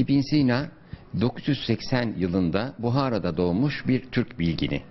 İbn Sina 980 yılında Buhara'da doğmuş bir Türk bilgini.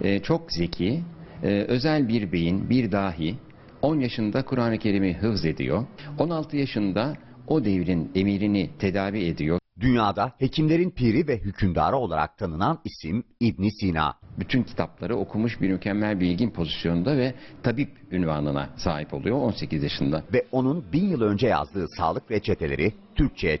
Ee, çok zeki, e, özel bir beyin, bir dahi. 10 yaşında Kur'an-ı Kerim'i hıfz ediyor. 16 yaşında o devrin emirini tedavi ediyor. Dünyada hekimlerin piri ve hükümdarı olarak tanınan isim İbn Sina. Bütün kitapları okumuş bir mükemmel bilgin pozisyonda ve tabip ünvanına sahip oluyor 18 yaşında. Ve onun bin yıl önce yazdığı sağlık reçeteleri Türkçe'ye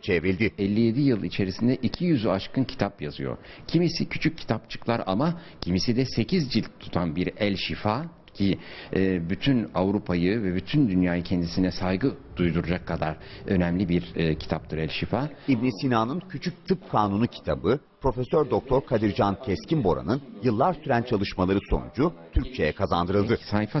çevrildi. 57 yıl içerisinde 200'ü aşkın kitap yazıyor. Kimisi küçük kitapçıklar ama kimisi de 8 cilt tutan bir El Şifa ki e, bütün Avrupa'yı ve bütün dünyayı kendisine saygı duyduracak kadar önemli bir e, kitaptır El Şifa. İbn Sina'nın Küçük Tıp Kanunu kitabı Profesör Doktor Kadircan Keskin Bora'nın yıllar süren çalışmaları sonucu Türkçe'ye kazandırıldı. Sayfa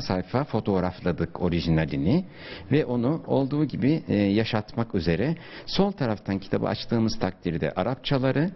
sayfa fotoğrafladık orijinalini ve onu olduğu gibi e, yaşatmak üzere sol taraftan kitabı açtığımız takdirde Arapçaları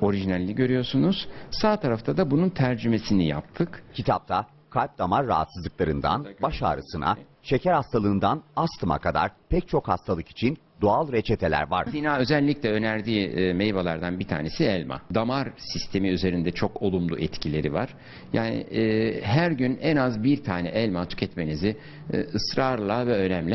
orijinalini görüyorsunuz. Sağ tarafta da bunun tercümesini yaptık. Kitapta kalp damar rahatsızlıklarından baş ağrısına, şeker hastalığından astıma kadar pek çok hastalık için doğal reçeteler var. Zina özellikle önerdiği e, meyvelerden bir tanesi elma. Damar sistemi üzerinde çok olumlu etkileri var. Yani e, her gün en az bir tane elma tüketmenizi e, ısrarla ve önemli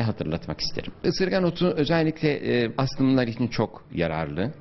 hatırlatmak isterim. Isırgan otu özellikle e, astımlılar için çok yararlı.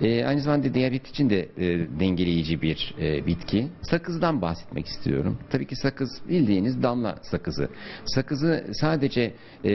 E, aynı zamanda diyabet için de e, dengeleyici bir e, bitki. Sakızdan bahsetmek istiyorum. Tabii ki sakız bildiğiniz damla sakızı. Sakızı sadece e,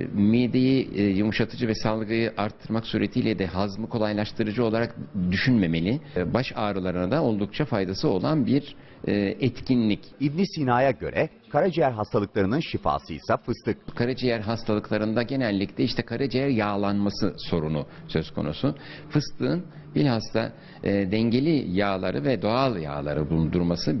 mideyi e, yumuşatıcı ve salgıyı arttırmak suretiyle de hazmı kolaylaştırıcı olarak düşünmemeli. E, baş ağrılarına da oldukça faydası olan bir e, etkinlik. İbn Sina'ya göre karaciğer hastalıklarının şifası ise fıstık. Karaciğer hastalıklarında genellikle işte karaciğer yağlanması sorunu söz konusu. Fıstığın bilhassa e, dengeli yağları ve doğal yağları bulundurması,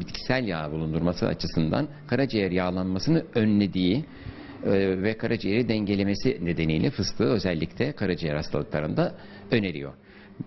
bitkisel yağ bulundurması açısından karaciğer yağlanmasını önlediği e, ve karaciğeri dengelemesi nedeniyle fıstığı özellikle karaciğer hastalıklarında öneriyor.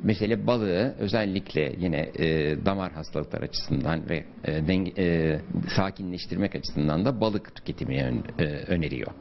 Mesela balığı özellikle yine e, damar hastalıkları açısından ve e, denge, e, sakinleştirmek açısından da balık tüketimi ön- e, öneriyor.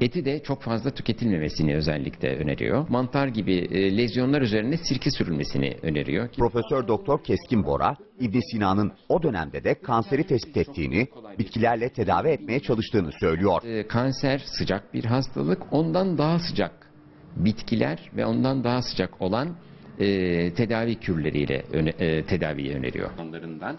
Eti de çok fazla tüketilmemesini özellikle öneriyor. Mantar gibi e, lezyonlar üzerine sirke sürülmesini öneriyor. Profesör Doktor Keskin Bora, İbn Sina'nın o dönemde de kanseri tespit ettiğini, bitkilerle tedavi etmeye çalıştığını söylüyor. E, kanser sıcak bir hastalık. Ondan daha sıcak bitkiler ve ondan daha sıcak olan e, tedavi kürleriyle öne, e, tedaviyi öneriyor. Onlarından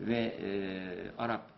ve e, Arap